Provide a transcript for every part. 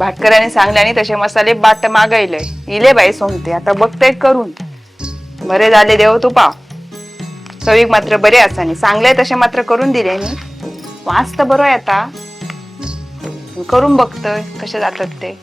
भाटकरांनी सांगल्याने तसे मसाले बाट मागायलंय इले बाई सोमते आता बघताय करून. बरे झाले देव तू पाव. चवीक मात्र बरे असाने. सांगले तसे मात्र करून दिले मी. वाच तर बरो आहे आता. करून बघतोय कसे जातात ते.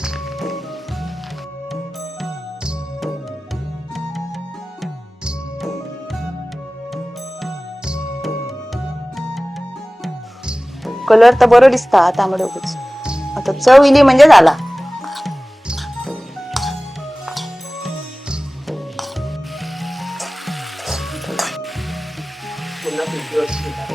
कलर तर बरो दिसता तांबडे उगच. आता चव इली म्हणजे झाला.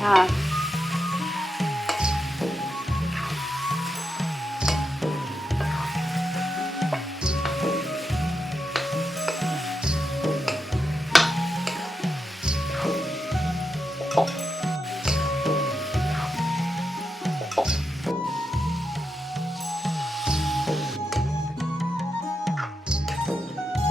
हा.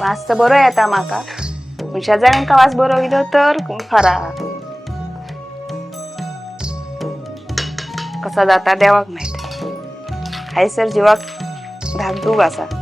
वास तर बरो येता म्हाका पूण शेजाऱ्यांका वास बरो गेलो तर खरा कसा जाता देवाक माहीत. हायसर जिवाक धाकधूक आसा.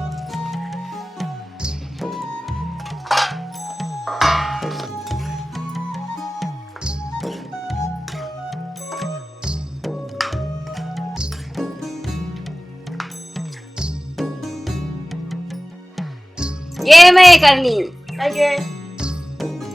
ये मग करणी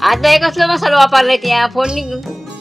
आता एक कसलं मसाला वापरलाय त्या फोडणी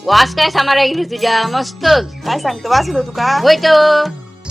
वास काय समारा गेली तुझ्या? मस्त. काय सांगतो वाचलो तुका होय तो.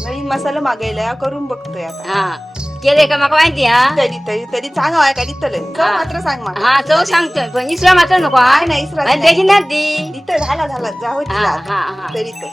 नवीन मसाला मागायला करून बघतोय आता. हा. केले का माका माहिती हा? तरी तरी तरी सांग का दितले चव हा. मात्र सांग मला हा चव सांगतोय पण इसरा मात्र नको हा? नाही नाही इसरा आणि त्याची ना ती झाला झाला जाऊ हा हा हा. तरी ते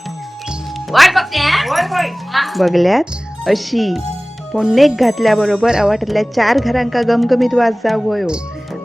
वाट बघते हा? हा. बगल्यात अशी पुण्यक घातल्याबरोबर आवाटातल्या चार घरांका गमगमीत वास जाव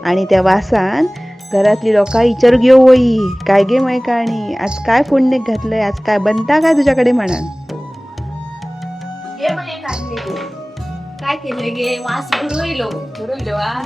आणि त्या वासान घरातली लोकां इचर घेऊ वयी काय गे माय काणी? आज काय पुण्यक घातलंय? आज काय बनता काय तुझ्याकडे म्हणान काय केलं गे? वास बरो येलो बरो बुडवलो वास.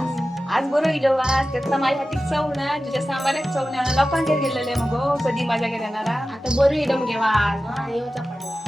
आज बरो बुडवलो वास. त्याचा माझ्या हातीक चव ना तुझ्या सामान्यात चव ना. लोकांचे गेलेले मग हो, कधी माझ्या घरी येणारा आता बरो येलं मग वास.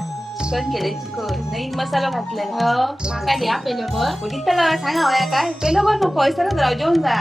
चिकन केले चिकन नवीन मसाला घातलेला माका द्या पहिलं बघ कोणी त्याला सांगा काय पहिलं बघ नको राव जेवण जा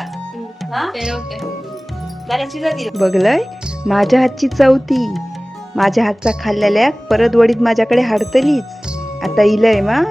हा बघलय? माझ्या हातची चवती माझ्या हातचा खाल्लेल्या परत वडीत माझ्याकडे हाडतलीच. आता इलय मा.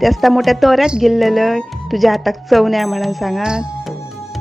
त्यास्ता मोठ्या तोऱ्यात गेलेलं तुझ्या हाताक चव नाही म्हणून सांगात.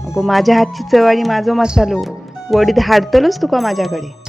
अगो माझ्या हातची चव आणि माझो मसालो. वडीत हाडतलोच तुका माझ्याकडे?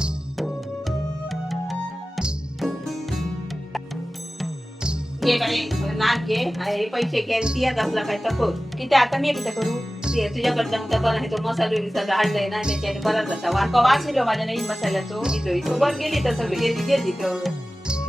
घे बाई, नाक घे. हे पैसे घे आणि तियात आपला काय तपव किती आता मी किती करू. ते तुझ्याकडचा मग बरं आहे तो मसालो बिसाला आणलाय ना त्याच्याने बरा जाता वारका वास येलो माझ्या नवीन मसाल्याचो? इथं इथं बर गेली तर सगळी. गेली गेली तिथं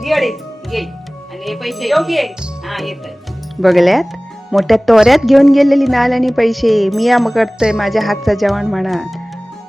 गेडे घे. आणि हे पैसे योग्य हा येत बघल्यात मोठ्या तोऱ्यात घेऊन गेलेली नाल आणि पैसे. मी या मग करतोय माझ्या हातचं जेवण म्हणा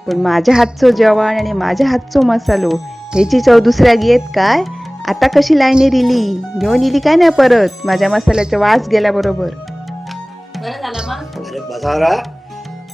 पण माझ्या हातचं जेवण आणि माझ्या हातचो मसालो ह्याची चव दुसऱ्या येत काय? आता कशी लाईनीर इली घेऊन इली काय नाही परत? माझ्या मसाल्याचा वास गेल्याबरोबर बरं झालं मग. अरे बसारा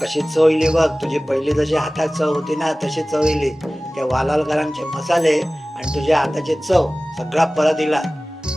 कशी चव येली बघ. तुझी पहिली जशी हातात चव होती ना तशी चव येली. त्या वालालकरांचे मसाले आणि तुझ्या हाताची चव सगळा परत येला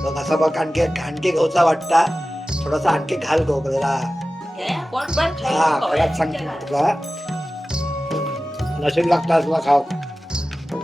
बघ असा बघ आणखी आणखी गवचा वाटता. थोडासा आणखी घाल गो जरा. हा. खरंच सांगते तुला. नशीब लागता तुला खाव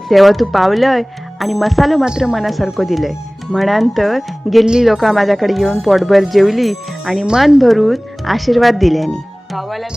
तेव्हा तू पावलंय. आणि मसालो मात्र मनासारखं दिलंय. म्हणांतर गेल्ली लोकां माझ्याकडे येऊन पोटभर जेवली आणि मन भरून आशीर्वाद दिल्यानी गावाला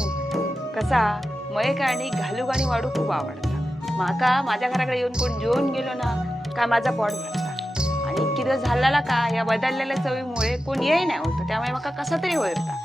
कसा? मयक आणि घालूक आणि वाडू खूप आवडता. माका माझ्या घराकडे येऊन कोण जेवून गेलो ना काय माझा पोट भरता? आणि कितें झालेला का या बदललेल्या चवीमुळे कोण येई नाही होतं त्यामुळे माका कसा तरी वळता.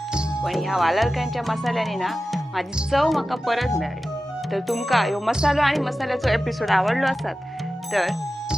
पण ह्या वालरकांच्या मसाल्याने ना माझी चव म्हाका परत मेळ्ळी तर तुमका ह्यो मसालो आणि मसाल्याचो एपिसोड आवडलो असत तर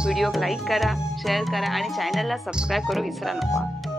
व्हिडिओ लाईक करा शेअर करा आणि चॅनलला सबस्क्राईब करू विसरा नको.